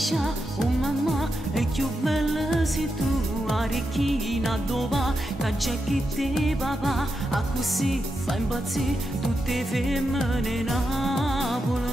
Sì, io vascia, oh mamma, è più bella se tu arricchina dove caccia che te papà, a così fa impazzire tutte le femmine Napoli.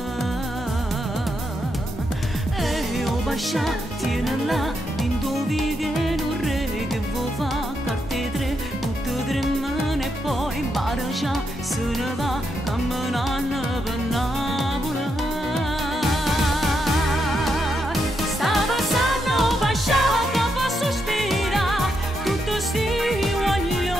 E io vascia, tieni là, din dove che non re che vuoi fa, carte tre, tutte tre mani e poi impara già, se ne va,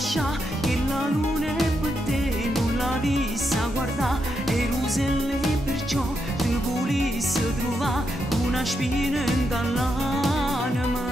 o vascia che la luna è per te non la vista guarda e ruselle perciò ti volesse trovare una spina dall'anima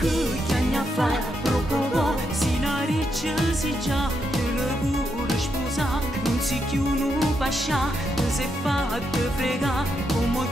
che chiagna a fa proprio si nariccia si già te la pure sposa non si chiude pascia se fatta frega come chiusce me Napoli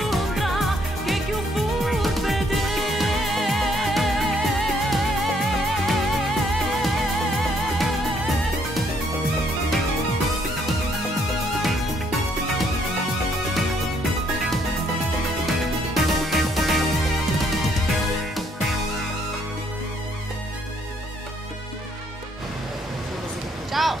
Ciao.